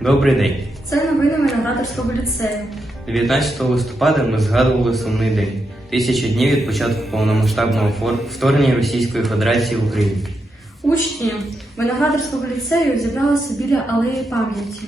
Добрий день. Це новини Виноградарського ліцею. 19 листопада ми згадували сумний день. Тисячу днів від початку повномасштабного вторгнення Російської Федерації в Україну. Учні Виноградарського ліцею зібралися біля алеї пам'яті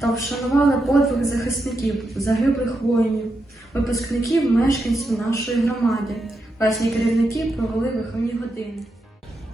та вшанували подвиг захисників, загиблих воїнів, випускників, мешканців нашої громади. Класні керівники провели виховні години.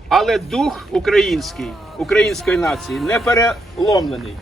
Але дух український, української нації не переломлений.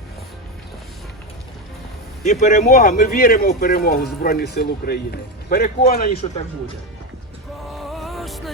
І перемога, ми віримо в перемогу Збройних сил України. Переконані, що так буде.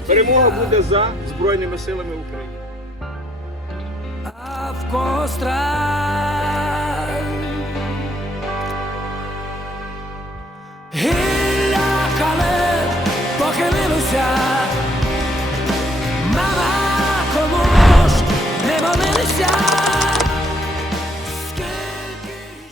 Перемога буде за Збройними силами України.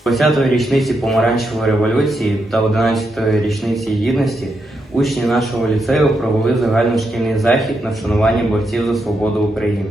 20-ї річниці помаранчевої революції та 11-ї річниці гідності учні нашого ліцею провели загальношкільний захід на вшанування борців за свободу України.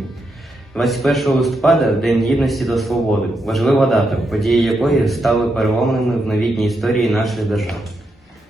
21 листопада День гідності та свободи важлива дата, події якої стали переломними в новітній історії нашої держави.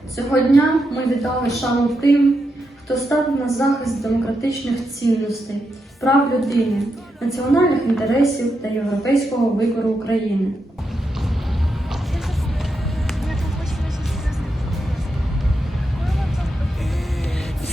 Цього дня ми віддали шану тим, хто став на захист демократичних цінностей, прав людини, національних інтересів та європейського вибору України.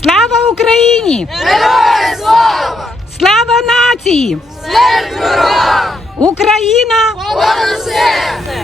Слава Україні! Героям слава! Слава нації! Смерть ворогам! Україна!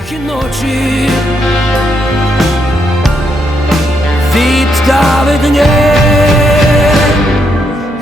тихі ночі віддали дні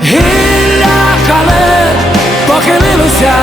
гілля кале похилилося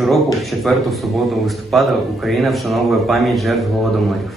Щороку, в четверту суботу листопада, Україна вшановує пам'ять жертв голодоморів.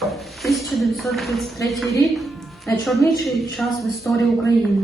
1933 рік найчорніший час в історії України.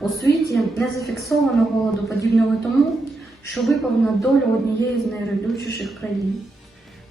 У світі не зафіксовано голоду подібного тому, що випав на долю однієї з найродючіших країн.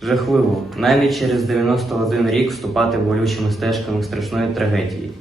Жахливо, навіть через 91 рік вступати болючими стежками страшної трагедії,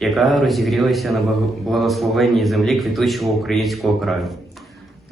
яка розігрілася на благословенній землі квітучого українського краю.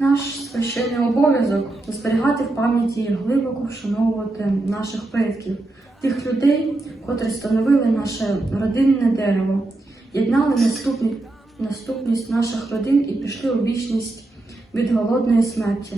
Наш священний обов'язок зберігати в пам'яті і глибоко вшановувати наших предків, тих людей, котрі становили наше родинне дерево, єднали наступні, наступність наших родин і пішли у вічність від голодної смерті.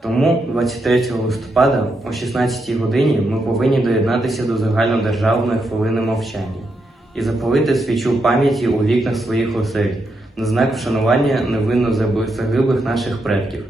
Тому 23 листопада о 16 годині ми повинні доєднатися до загальнодержавної хвилини мовчання і запалити свічу пам'яті у вікнах своїх осель на знак вшанування невинно загиблих наших предків,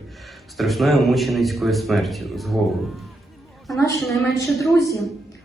страшною мученицькою смертю з голоду. А наші найменші друзі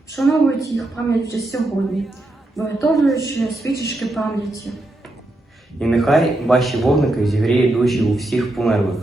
вшановують їх пам'ять вже сьогодні, виготовлюючи свічечки пам'яті. І нехай ваші вогники зігріють душі у всіх померлих,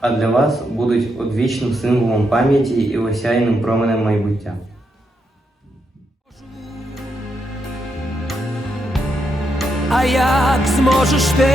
а для вас будуть одвічним символом пам'яті і осяйним променем майбуття. А як зможеш ти?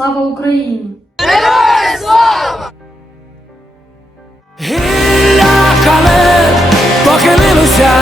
Слава Україні! Гілля кале похилилося,